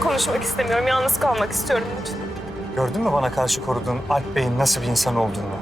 konuşmak istemiyorum. Yalnız kalmak istiyorum lütfen. Gördün mü bana karşı koruduğun Alp Bey'in nasıl bir insan olduğunu?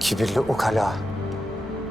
Kibirli ukala.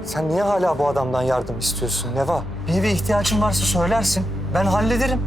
Sen niye hala bu adamdan yardım istiyorsun Neva? Bir eve ihtiyacın varsa söylersin. Ben hallederim.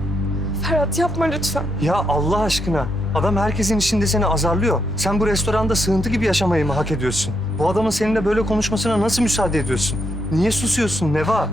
Ferhat yapma lütfen. Ya Allah aşkına. Adam herkesin içinde seni azarlıyor. Sen bu restoranda sığıntı gibi yaşamayı mı hak ediyorsun? Bu adamın seninle böyle konuşmasına nasıl müsaade ediyorsun? Niye susuyorsun Neva?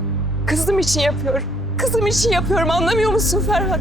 Kızım için yapıyorum. Kızım için yapıyorum anlamıyor musun Ferhat?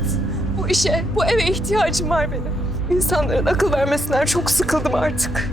Bu işe, bu eve ihtiyacım var benim. İnsanların akıl vermesinden çok sıkıldım artık.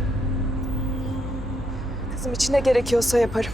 Kızım için ne gerekiyorsa yaparım.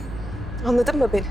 Anladın mı beni?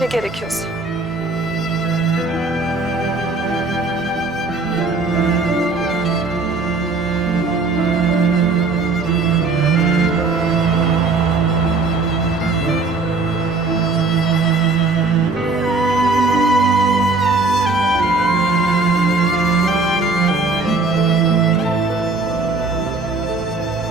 Ne gerekiyorsa.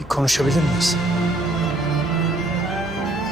Bir konuşabilir miyiz?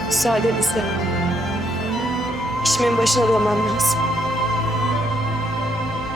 Müsaadenizle. İşimin başına dönmem lazım.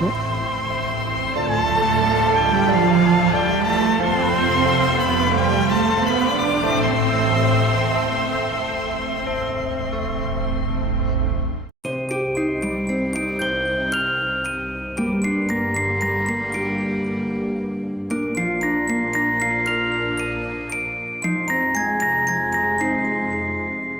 Hı?